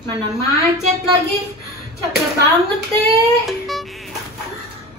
Mana macet lagi. Capek banget deh.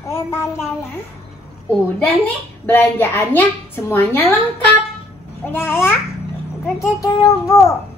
Eh, bandana. Udah nih, belanjaannya semuanya lengkap. Udah ya? Cuci dulu, Bu.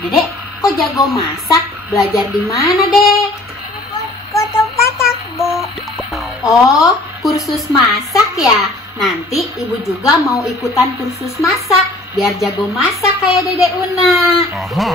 Dedek, kok jago masak? Belajar di mana, Dek? Kotor petak, Bu. Oh, kursus masak ya? Nanti ibu juga mau ikutan kursus masak biar jago masak kayak Dedek Una. Aha.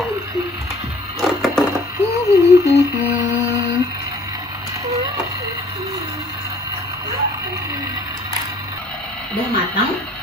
Udah matang?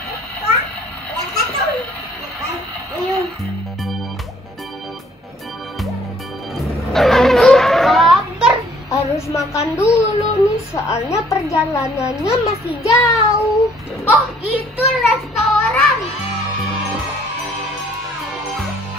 Makan dulu nih, soalnya perjalanannya masih jauh. Oh, itu restoran.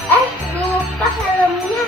Eh, lupa helmnya.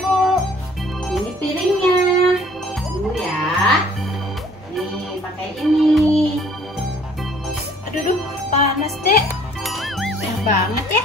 Bu. Ini piringnya. Ya. Nih, pakai ini. Aduh, duh, panas deh. Banget ya.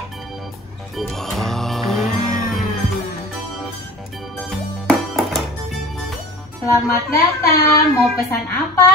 Selamat datang. Mau pesan apa?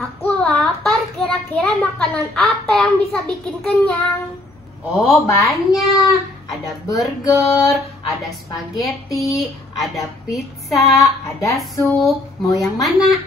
Aku lapar, kira-kira makanan apa yang bisa bikin kenyang? Oh, banyak. Ada burger, ada spaghetti, ada pizza, ada sup. Mau yang mana?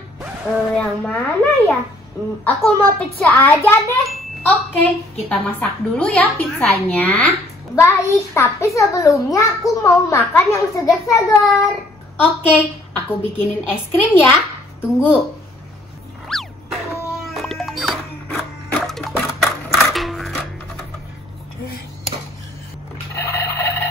Eh, yang mana ya? Hmm, aku mau pizza aja deh. Oke, kita masak dulu ya pizzanya. Baik, tapi sebelumnya aku mau makan yang segar-segar. Oke, aku bikinin es krim ya. Tunggu.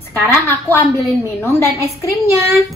Sekarang aku ambilin minum dan es krimnya.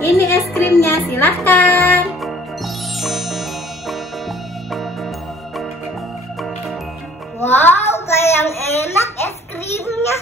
Ini es krimnya, silahkan. Wow, kayak yang enak es krimnya.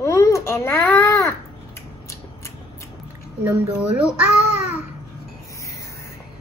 Hmm, enak. Minum dulu ah.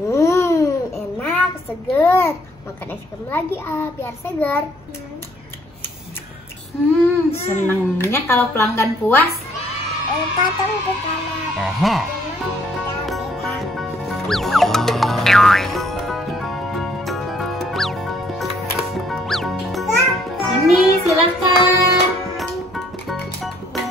Hmm, enak, seger. Makan es krim lagi ah, biar segar. Hmm, senengnya kalau pelanggan puas. Uh -huh.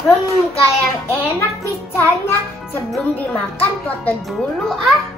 Hmm, kayak enak pizzanya. Sebelum dimakan foto dulu ah.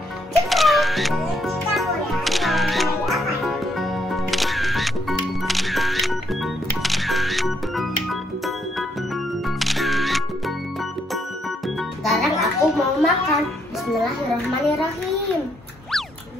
Sekarang aku mau makan. Bismillahirrahmanirrahim.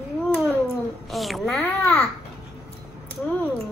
Hmm, enak. Hmm.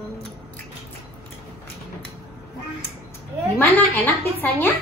Gimana? Enak pizzanya?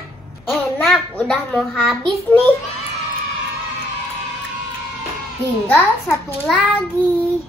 Enak, udah mau habis nih. Tinggal satu lagi.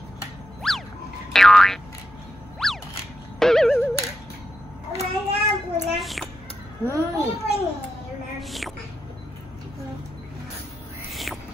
Hmm.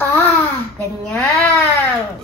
Ah, kenyang.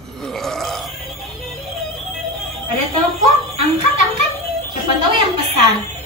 Ada telepon, angkat, angkat. Siapa tahu yang pesan.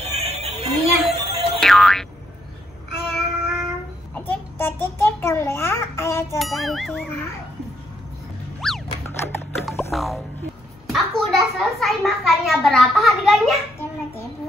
Berapa harganya? Lima ribu.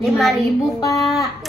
Lima ribu pak.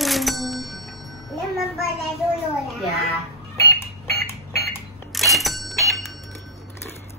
Lima boleh dulu ya. Ya.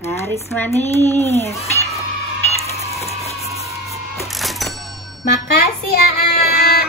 Laris manis. Makasih Aa.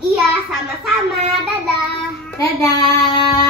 Iya, sama-sama. Dadah. Dadah.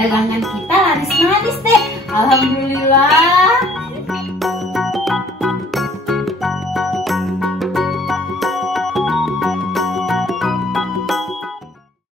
Dagangan kita laris manis deh. Alhamdulillah.